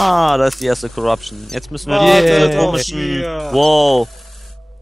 Ah, da ist die erste Corruption. Jetzt müssen wir Warte die doch komischen... hier. Wow.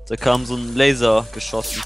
Da kam so ein Laser geschossen.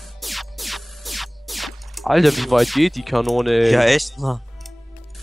Alter, wie weit geht die Kanone, ey? Ja, echt?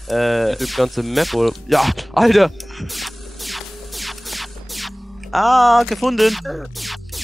Äh, Die ganze Map, oder? Ja, Alter! ah, gefunden.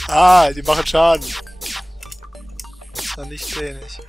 Ah, die machen Schaden. Das war nicht wenig.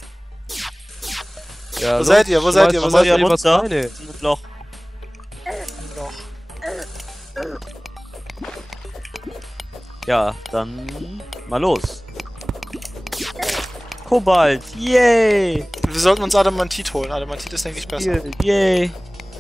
Ja, Wo los, seid ihr? Wo seid ihr? Wo seid mal ihr? was Runter? rein, ey. Zum Loch. Ja, dann mal los. Kobalt, yay! Wir sollten uns Adamantit holen. Adamantit ist, denke ich, besser. Yay!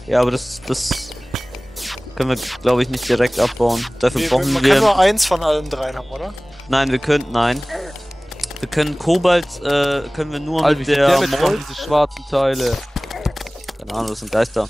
Ja, aber das, das können wir, glaube ich, nicht direkt abbauen. Dafür Wir, brauchen man wir. kann nur eins von allen dreien haben, oder? Nein, wir können, nein. Wir können Kobalt, äh, können wir nur Alter, mit der Damage Mol diese schwarzen Teile? Keine Ahnung, das sind Geister.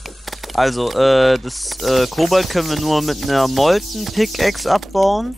Also, äh, das äh, Kobalt können wir nur mit einer Molten Pickaxe abbauen.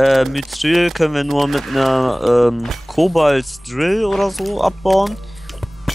Äh, Mithril können wir nur mit einer ähm, Kobalt Drill oder so abbauen.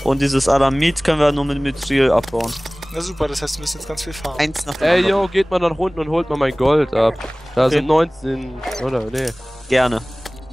Und dieses Adamit können wir nur mit Mithril abbauen. Na super, das heißt, wir müssen jetzt ganz viel fahren. Eins nach dem Ey, anderen. yo, geht mal nach unten und holt mal mein Gold ab. Da Okay. sind 19, oder? Nee. Gerne.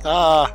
Ah,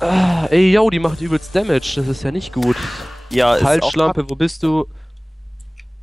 Ah, ey, yo, die macht übelst Damage. Das ist ja nicht gut. Ja, ist auch Halsschlampe, wo bist du?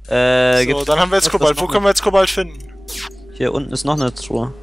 Äh, so, dann haben wir jetzt Kobalt. Wo können wir jetzt Kobalt finden? hier unten ist noch eine Truhe.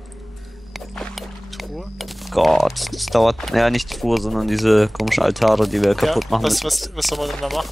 Gott, das dauert. Ja, nicht die Truhe, sondern diese komischen Altare, die wir kaputt ja, machen. was, was, was soll man denn da machen?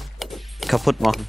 Kaputt machen.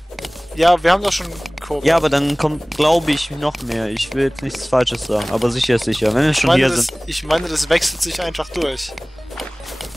Ja, wir haben doch schon Kobalt. Ja, aber dann kommt, glaube ich, noch mehr. Ich will jetzt nichts Falsches sagen, aber sicher ist sicher. Wenn wir ich schon meine, hier das, sind. ich meine, das wechselt sich einfach durch.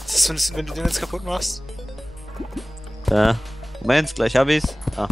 Was ist, wenn, du den jetzt kaputt machst? Äh, Moment, gleich hab ich's. Ah.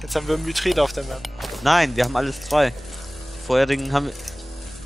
Jetzt haben wir Mytrid auf der Map. Nein, wir haben alles zwei. Die vorherigen haben wir.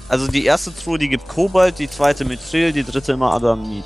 Also die erste Truhe, die gibt Kobalt, die zweite Mithril, die dritte immer Adamit.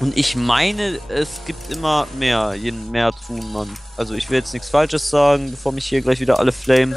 Und ich meine, es gibt immer mehr, je mehr Truhen man. Also ich will jetzt nichts Falsches sagen, bevor mich hier gleich wieder alle flamen.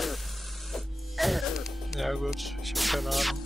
Ja gut, ich habe keine Ahnung.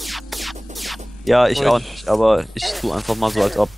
Ja, ich Ui. auch nicht, aber ich tu einfach mal so als ob.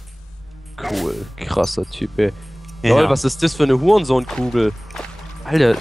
Cool, krasser Typ, ey. Ja. Lol, was ist das für eine Hurensohn-Kugel? Alter,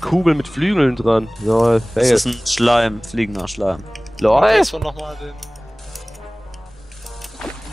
Kugel mit Flügeln dran. Lol, Das fail. ist ein Schleim, fliegender Schleim. Lol. War nochmal den.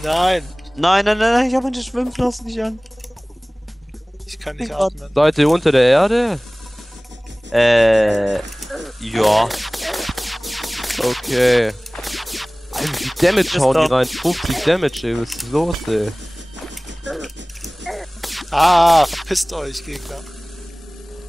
Nein, Nein, nein, nein, nein, ich habe meine Schwimmflossen nicht an. ich kann nicht Gott. atmen. Seid ihr unter der Erde? Äh, ja. Okay. Alter, wie viel Damage hauen die rein? 50 Damage, ey. Was ist los, ey? Ah, verpisst euch, Gegner.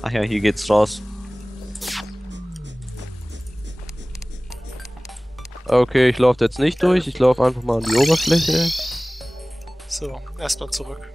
Ach ja, hier geht's raus. Okay, ich laufe jetzt nicht durch. Ich laufe einfach mal an die Oberfläche. So, erstmal zurück.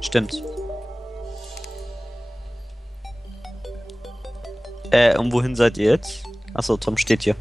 Stimmt. Äh, und wohin seid ihr jetzt? Achso, Tom steht hier.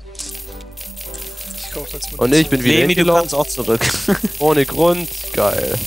Ich kaufe jetzt Und ich bin wieder Lemi, du kannst auch zurück. Ohne Grund. Geil.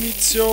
Mission!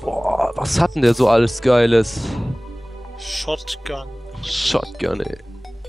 Boah, was hat denn der so alles Geiles? Shotgun. Shotgun, ey.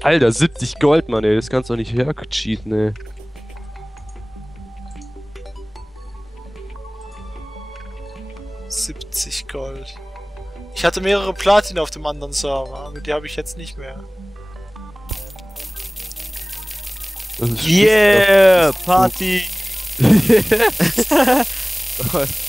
Alter, 70 Gold, Mann, ey. Das kannst du doch nicht hercheaten, ey. – 70 Gold. Ich hatte mehrere Platin auf dem anderen Server, aber die habe ich jetzt nicht mehr. Yeah, Party.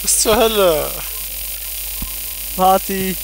Was zur Hölle? Party.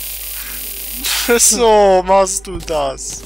Wieso machst du das?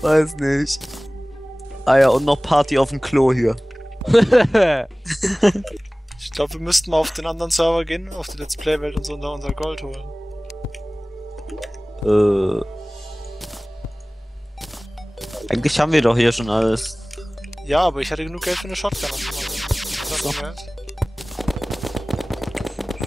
Weiß nicht. Ah ja, und noch Party auf dem Klo hier. Ich glaube, wir müssten mal auf den anderen Server gehen, auf die Let's Play-Welt und so unter unser Gold holen. Äh. Eigentlich haben wir doch hier schon alles. Ja, aber ich hatte genug Geld für eine Shotgun Server.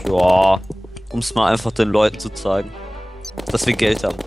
Ja. Um es mal einfach den Leuten zu zeigen. Dass wir Geld haben.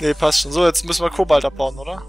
Nee, passt schon. So, jetzt müssen wir Kobalt abbauen, oder?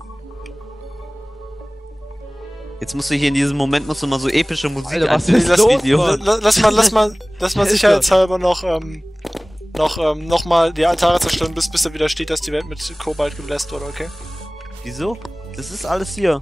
Jetzt musst du hier in diesem Moment musst du mal so epische Musik Alter, was ist das los, Video. Lass mal, lass mal, lass mal sicherheitshalber noch, ähm, noch, ähm, noch mal die Altare zerstören, bis, bis da wieder steht, dass die Welt mit Kobalt gebläst wurde, okay? Wieso? Das ist alles hier.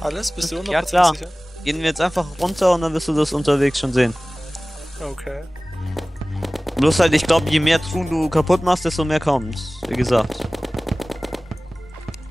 Alles? Bist du 100% Ja, klar. sicher? Gehen wir jetzt einfach runter und dann wirst du das unterwegs schon sehen. Okay. Bloß halt, ich glaube, je mehr Truhen du kaputt machst, desto mehr kommt. Wie gesagt.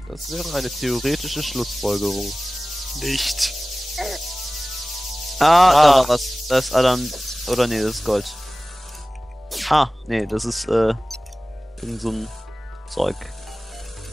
Das wäre eine theoretische Schlussfolgerung. Nicht. Ah, Ah. da war was. Das ist Adam. Oder nee, das ist Gold. Ah, nee, das ist, äh. Irgend so ein Zeug.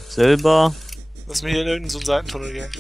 Silber. Lass mir hier in irgendeinen so einen Seitentunnel gehen.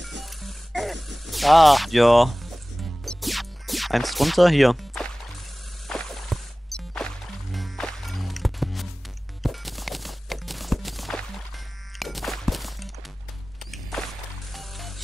Ah, Ja. Eins drunter, hier.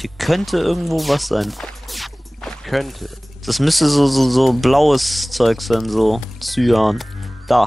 Hier könnte irgendwo was sein. Könnte. Das müsste so, so, so blaues Zeug sein, so Cyan. Da.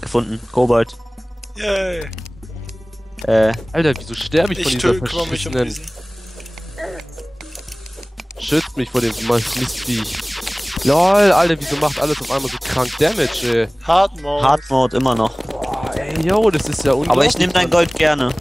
Gefunden. Kobalt. yay. Äh, Alter, wieso sterbe ich, Ich von dieser um verschissenen... diesen. Schützt mich vor dem Mistviech. LOL, Alter, wieso macht alles auf einmal so krank Damage, ey? Hard Mode. Hard Mode immer noch. Boah, ey, yo, das ist ja unglaublich. Aber ich nehme dein Gold gerne.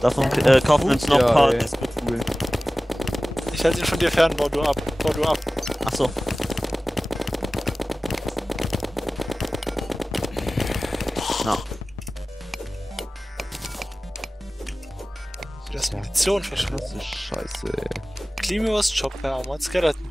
Davon äh, kaufen wir uns noch ein Ja, paar ey. Disco-Kugeln. Ich halte ihn von dir fern, bau du ab. Bau du ab. Achso. Na, Du hast Munition verschwunden. Das ist scheiße, ey. Klimi Chop per Armored Skeleton.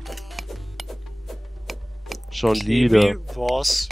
Schon Klimi wieder. was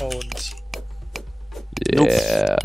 und Yeah.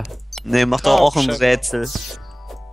nee, mach doch auch ein. Rätsel.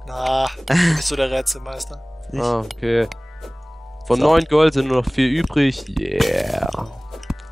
na, nicht so der Rätselmeister. Ah, okay. Von So. 9 Gold sind nur noch 4 übrig. Yeah.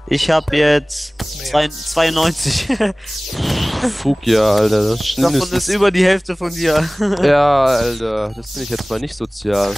Ich hab jetzt zwei, 92. Fuck ja, Alter. Das ist Davon ist über die Hälfte von dir. Ja, Alter. Das finde ich jetzt mal nicht sozial.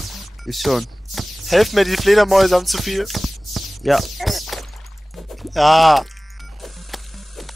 Ich schon. Helft mir, die Fledermäuse haben zu viel. Ja, Ja,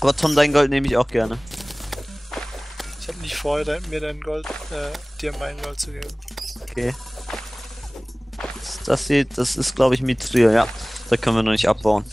aber Tom, dein Gold nehme ich auch gerne. ich habe nicht vor, mir dein Gold, äh, dir mein Gold zu geben. Okay. Das, hier, das ist glaube ich Mithril, ja. Da können wir noch nicht abbauen.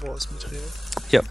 Wo ist Mithril? Hier.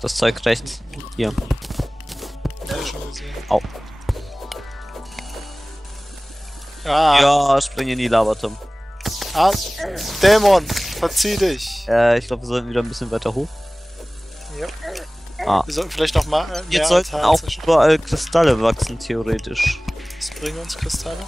Das Zeug rechts. Hier. Au. Ah, Ja, spring in die Lava, Tom. ah, Dämon, verzieh dich. Äh, ich glaube, wir sollten wieder ein bisschen weiter hoch. Ja. Ah. Wir sollten vielleicht noch mal äh, Jetzt sollten auch Harz überall Kristalle wachsen, theoretisch. Was bringen uns Kristalle?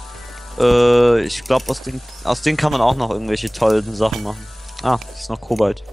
Äh, ich glaube, aus denen, aus denen kann man auch noch irgendwelche tollen Sachen machen. Ah, ist noch Kobalt.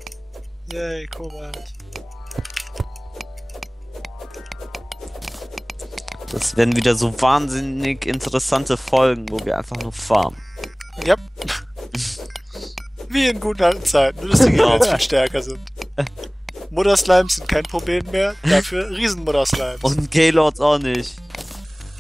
Yay, Kobalt. Das werden wieder so wahnsinnig interessante Folgen, wo wir einfach nur farmen. Ja. Wie in guten alten Zeiten, dass die Gegner jetzt viel stärker sind. Mutterslimes sind kein Problem mehr, dafür Riesen-Mutterslimes. Und Gaylords auch nicht.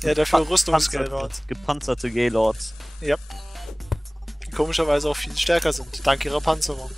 Ja, dafür Rüstungsgeldort, Gepanzerte Gaylords. die komischerweise auch viel stärker sind, dank ihrer Panzerung.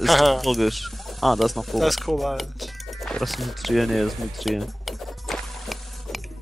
Ist logisch. Ah, da ist noch Das Kobalt. ist Kobalt. Das ist Mithril, nee, das ist Mithril.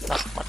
Ach man.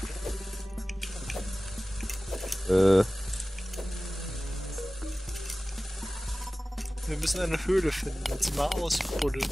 Äh, Wir müssen eine Höhle finden und sie mal ausbuddeln.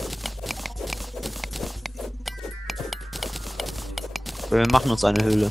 Wir machen uns eine Höhle.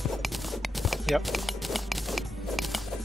Ja.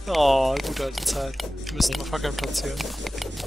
Oh, gute alte Zeit. Wir müssen mal Fackeln platzieren.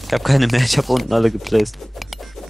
Ich habe keine mehr, ich habe unten alle geplaced.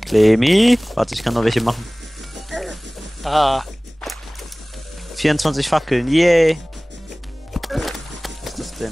Clemi? Warte, ich kann noch welche machen. Ah, 24 Fackeln, yay! Was ist das denn?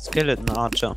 Skeleton Archer.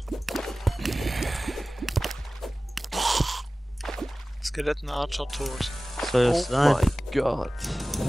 Skeletten Archer tot. Was soll das oh sein? mein Gott.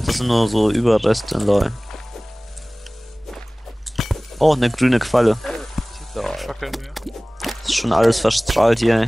Das sind nur so Überreste, lol. Oh, eine grüne Qualle. Da, Fackeln wir. Das ist schon alles verstrahlt hier, ey.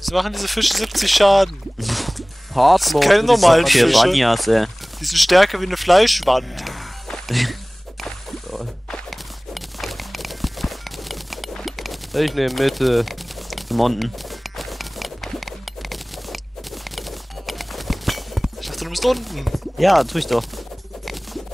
Sie machen diese Fische 70 Schaden. Hard Mode. keine würde ich normalen. Fische. Piranhas, ey. Die sind stärker wie eine Fleischwand. Ich nehme Mitte. Im du bist unten. Ja, tu ich doch.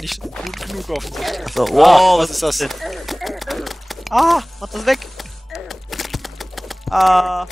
Nicht gut genug offensichtlich. So, wow, was ist das? denn? Ah, mach das weg. Ah.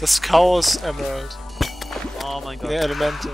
Das Chaos Emerald. Oh mein Gott. Nee, Elemente.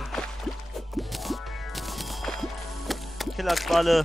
Killerqualle.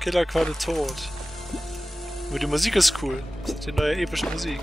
Killerqualle tot. Aber die Musik ist cool. Das ist die neue epische Musik.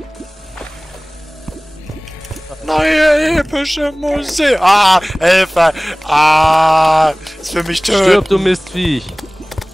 Neue epische Musik. Ah, Hilfe. Ah, ist für mich töten. Stirb, du Mistviech.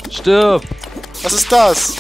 Stirb. Was ist das?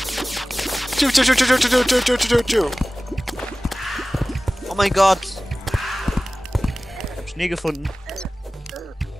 Oh mein Gott. Ich hab Schnee gefunden.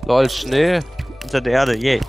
Lol, Schnee. Unter der Erde, yay.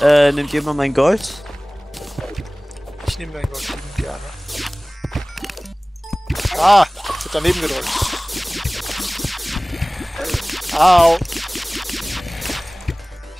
Äh, nimmt jemand mein Gold? Ich nehme dein Gold, ich nehme die Erde. Ah, ich hab daneben gedrückt. Au.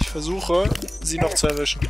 Ich versuche, sie noch zu erwischen.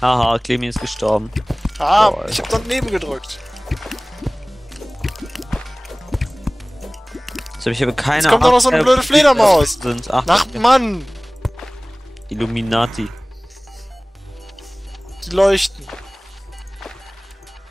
Haha, Clemi ist gestorben. Ah, Lol. ich hab daneben gedrückt. So, ich habe keine Jetzt kommt auch noch so eine Ahnung, blöde Fledermaus. Sind. Ach, Ach Mann, Illuminati. die leuchten.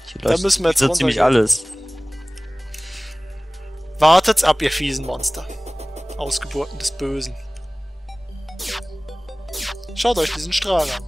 Hier Da müssen wir jetzt so ziemlich runtergehen. alles. Wartet's ab, ihr fiesen Monster. Ausgeburten des Bösen. Schaut euch diesen Strahl an.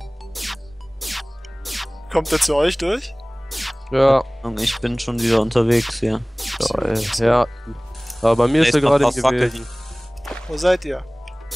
Kommt er zu euch durch? Ja, Und ich bin schon wieder unterwegs hier. lol. Ja. Aber bei mir ist er gerade gewesen. Wo seid ihr?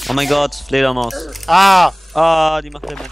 Oh mein Gott, Fledermaus. Ah! Ah, die macht Damage.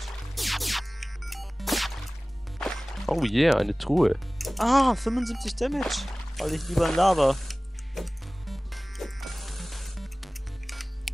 Oh yeah, eine Truhe. Ah, 75 Damage. Weil ich lieber in Lava.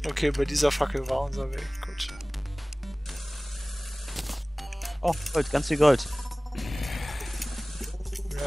Okay, bei dieser Fackel war unser Weg. Gut. Oh, Gold, ganz viel Gold. Ja.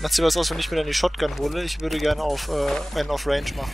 Macht sie was aus, wenn ich mir dann die Shotgun hole? Ich würde gerne auf äh, einen auf Range machen.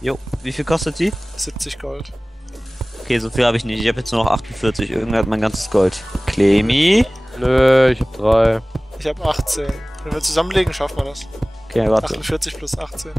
Jo, wie viel kostet die? 70 Gold. Okay, so viel habe ich nicht. Ich habe jetzt nur noch 48. Irgendwer hat mein ganzes Gold. Clemi? Nö, ich hab drei. Ich habe 18. Wenn wir zusammenlegen, schaffen wir das. Okay, warte. 48 plus 18.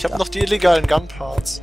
Ich habe noch die illegalen Gunparts.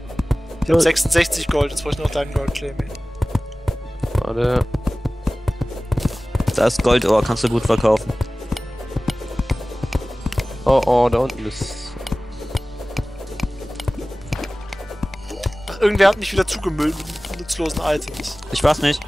Ich habe Gut. 66 Gold, jetzt brauche ich noch deinen Gold, Clemi. Warte. Da ist Goldohr, kannst du gut verkaufen. Oh, oh, da unten ist. Ach, irgendwer hat mich wieder zugemüllt mit nutzlosen Items. Ich weiß nicht.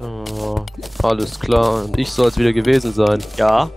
Oh, alles klar. Und ich soll es wieder gewesen sein. Ja.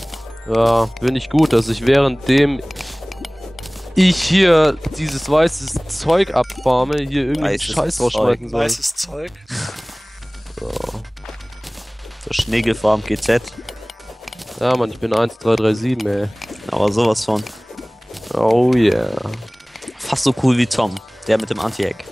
Ja, finde ich gut, dass ich währenddem ich hier dieses weiße Zeug abfarme, hier irgendwie Weißes Scheiß Zeug. rausschmeißen soll. Weißes Zeug. So Schneegefarmt GZ. Ja, Mann, ich bin 1337, ey. Aber sowas von. Oh yeah. Fast so cool wie Tom. Der mit dem Anti-Hack.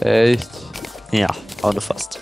Echt? Ja, aber nur fast.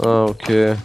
Ah, okay.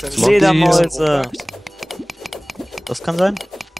Seine Zombies. Ledermäuse. Das kann sein?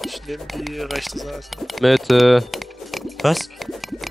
Ich nehme die rechte Seite. Mitte. Was?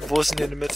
Wo ist denn hier in der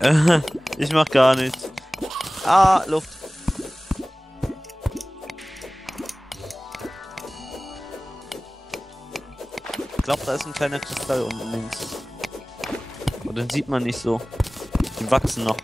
Mitte? ich mach gar nichts. Ah, Luft. Ich glaube, da ist ein kleiner Kristall unten links. Und den sieht man nicht so. Die wachsen noch.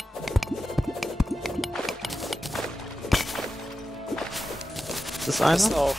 Ist das Pass einer? auf.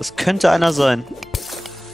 Das könnte einer sein.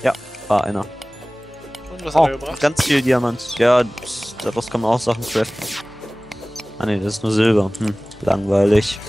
Ja, war einer. Und was Oh, hat er gebracht? ganz viel Diamant. Ja, daraus kann man auch Sachen craften. Ah ne, das ist nur Silber. Hm, langweilig.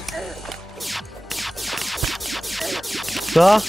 Ja,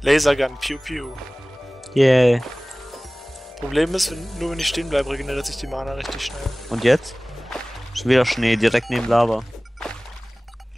Lasergun, Pew Pew. yay. Problem ist, wenn, nur wenn ich stehen bleibe, regeneriert sich die Mana richtig schnell. Und jetzt? Schon wieder Schnee, direkt neben Lava.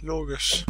Logisch.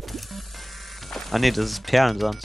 Ah ne, das ist Perlensand.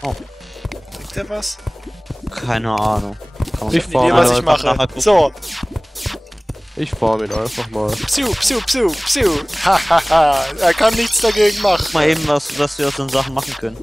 Bringt der was? Keine Ahnung. Kann man Ich mal was ich mache. So, Ich farm ihn einfach mal. Psiu, Psiu, Psiu, Psiu. Hahaha, er kann nichts dagegen machen. Guck mal eben, was, was wir aus den Sachen machen können.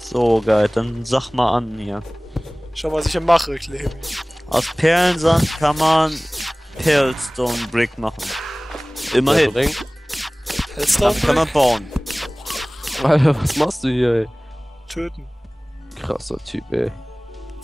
So, geil, dann sag mal an hier. Schau, was ich hier mache, Clemi. Aus Perlensand kann man Pearlstone Brick machen. Immerhin. Der Hellstone Damit kann man bauen. Alter, was machst du hier, ey? töten. Krasser Typ, ey.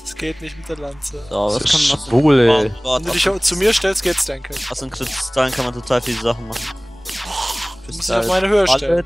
Das geht nicht mit der Lanze. So, was Das kann ist man schwul, ey. Wenn du dich zu mir stellst, geht's, denke ich. aus den Kristallen kann man total viele Sachen machen. Muss ich auf meine Höhe stellen.